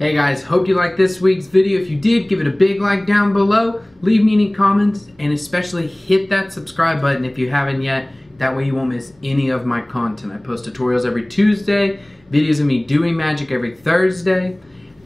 Hey guys, hope you liked this week's video. If you did, give it a big like down below. Leave me any comments and especially hit that subscribe button if you haven't yet. That way you won't miss any of my content. I post tutorials every Tuesday, videos of me doing magic every Thursday,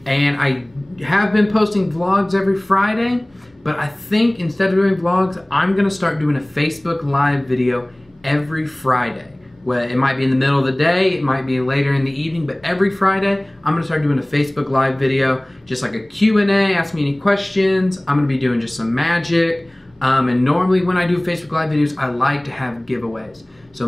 and I have been posting vlogs every Friday, but I think instead of doing vlogs, I'm gonna start doing a Facebook Live video every Friday. Well, it might be in the middle of the day, it might be later in the evening, but every Friday, I'm gonna start doing a Facebook Live video, just like a Q&A, ask me any questions. I'm gonna be doing just some magic. Um, and normally when I do Facebook Live videos, I like to have giveaways. So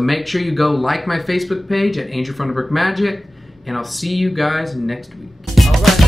make sure you go like my Facebook page at Andrew Funderburk Magic, and I'll see you guys next week. All right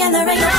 to the tabletop.